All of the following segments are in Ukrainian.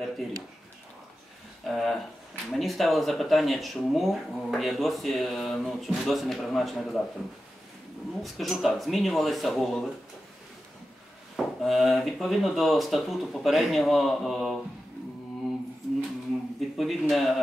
Четвертий рік. Е, Мені ставили запитання, чому е, я досі, е, ну, чому досі не призначений редактором. Ну, скажу так, змінювалися голови. Відповідно до статуту попереднього, відповідне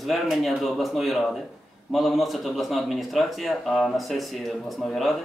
звернення до обласної ради мала вносити обласна адміністрація, а на сесії обласної ради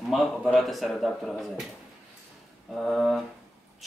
мав обиратися редактор газети.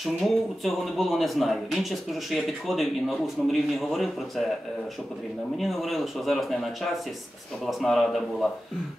Чому цього не було, не знаю. Інше скажу, що я підходив і на усному рівні говорив про це, е, що потрібно. Мені говорили, що зараз не на часі, обласна рада була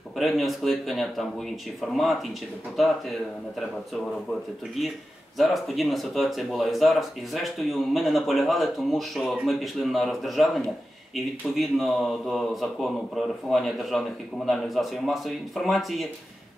попереднього скликання, там був інший формат, інші депутати, не треба цього робити тоді. Зараз подібна ситуація була і зараз. І зрештою ми не наполягали, тому що ми пішли на роздержавлення, і відповідно до закону про реформування державних і комунальних засобів масової інформації,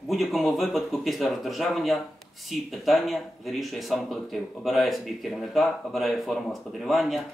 в будь-якому випадку після роздержавлення всі питання вирішує сам колектив. Обирає собі керівника, обирає форму господарювання,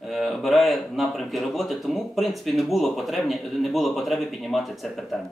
е, обирає напрямки роботи. Тому, в принципі, не було потреби, не було потреби піднімати це питання.